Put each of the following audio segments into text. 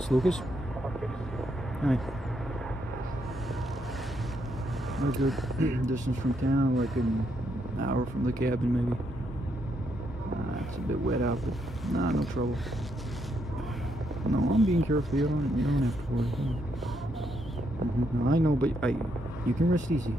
It's Lucas. Hi. A good distance from town, like an hour from the cabin, maybe. Uh, it's a bit wet out, but nah, no trouble. No, I'm being careful. You don't, you don't have to worry. Mm-hmm. No, I know, but I, you can rest easy.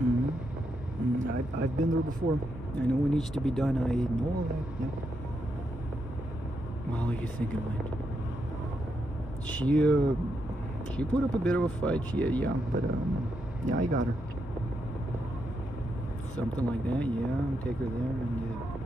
Mm-hmm. Mm, I've, I've been there before. I know what needs to be done. I know all that. Yeah. Well, you thinking, man? She, uh, she put up a bit of a fight. She, yeah, but um, yeah, I got her. Something like that. Yeah, take her there, and uh,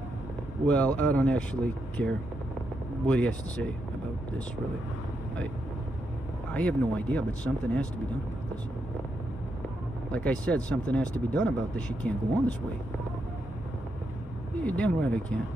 well, I don't actually care what he has to say about this. Really, I, I have no idea, but something has to be done about this. Like I said, something has to be done about this. She can't go on this way. Yeah, damn right I can.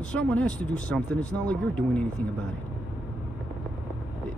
Well, someone has to do something. It's not like you're doing anything about it. it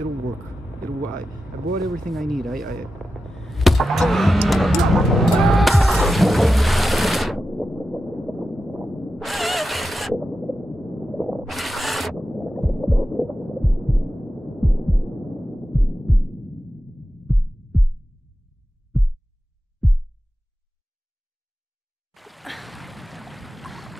it'll work. It'll. I, I brought everything I need. I. I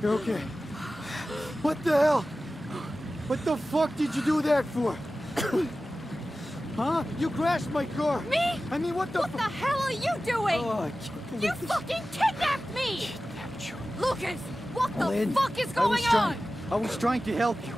You're okay. What the hell? What the fuck did you do that for? huh? You crashed my car. Me? I mean, what the What the hell are you doing? Oh, I you this. fucking kidnapped me! Kidnapped you. Lucas, what the fuck is I was going trying- on? I was trying to help you.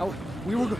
I we were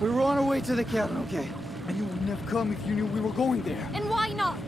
we were on our way to the cabin, okay? And you wouldn't have come if you knew we were going there. And why not?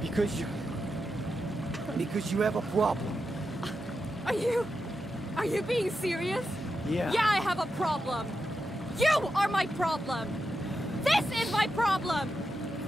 Because you... Because you have a problem. Are you... Are you being serious? Yeah. Yeah, I have a problem. You are my problem. This is my problem.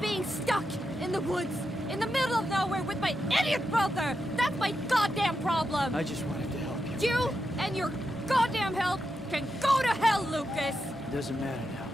Being stuck in the woods, in the middle of nowhere with my idiot brother. That's my goddamn problem. I just wanted to help you. You and your goddamn help can go to hell, Lucas. It Doesn't matter now.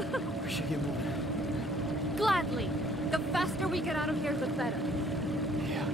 we should get moving. Gladly. The faster we get out of here, the better. Yeah.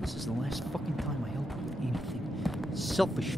This is the last fucking time I help you with anything. Selfish.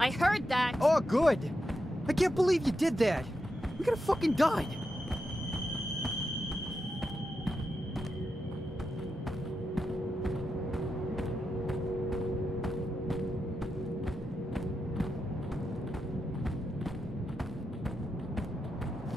I heard that. Oh, good. I can't believe you did that. We could have fucking died.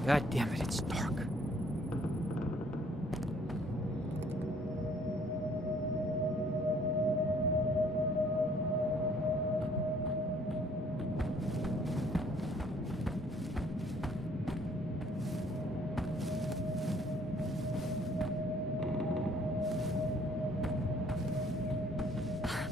God damn it, it's dark.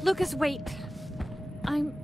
Lucas, wait. I'm.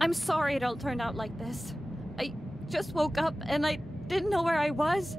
I'm sorry it all turned out like this. I just woke up and I didn't know where I was.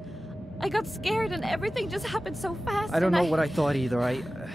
I got scared and everything just happened so fast. I don't know what I thought either. I, uh,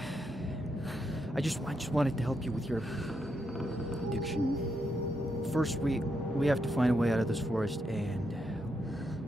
I just, I just wanted to help you with your addiction. First, we, we have to find a way out of this forest, and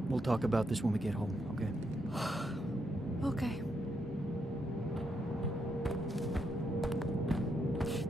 we'll talk about this when we get home. Okay? Okay.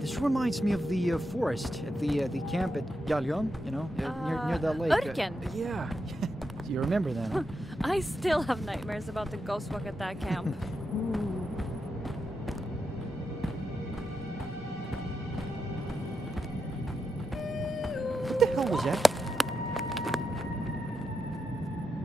This reminds me of the uh, forest at the uh, the camp at Gallion. You know, uh, near, near that lake. uh, yeah. you remember that? Huh? I still have nightmares about the ghost walk at that camp. What the hell was that?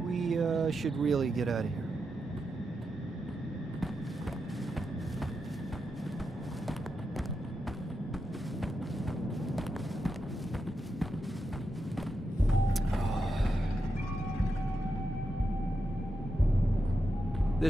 We uh, should really get out of here.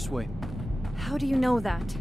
Way. How do you know that?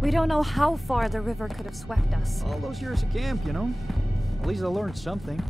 We don't know how far the river could have swept us. All those years of camp, you know. At least I learned something.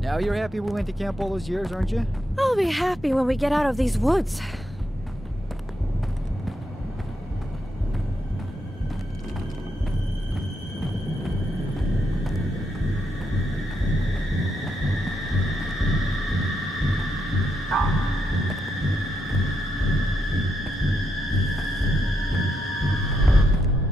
Now you're happy we went to camp all those years, aren't you? I'll be happy when we get out of these woods.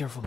Careful.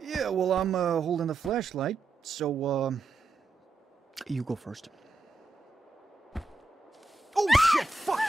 Yeah, well, I'm uh, holding the flashlight, so um, you go first. Oh shit! Fuck!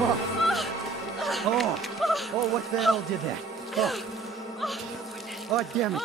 oh. oh, oh, what the hell did that? Oh, oh damn it!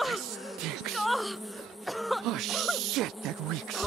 Oh shit! That reeks.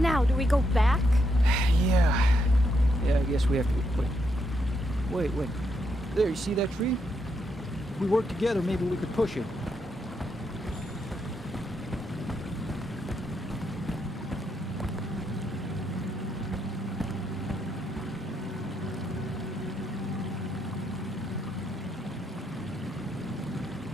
Now? Do we go back? Yeah. Yeah, I guess we have to. Wait. Wait, wait. There, you see that tree? If we work together, maybe we could push it.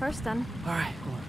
First then. All right, go on.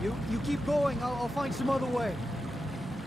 You, you keep going. I'll, I'll find some other way.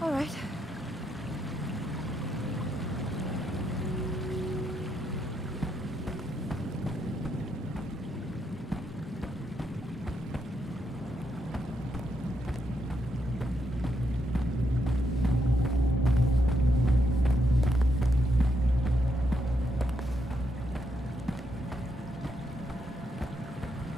All right.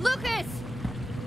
Lucas!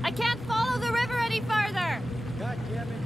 I can't follow the river any farther! God damn it.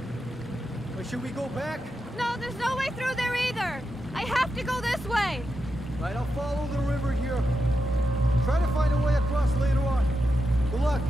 Well, should we go back? No, through there either! I have to go this way! Right, I'll follow the river here. Try to find a way across later on. Good luck.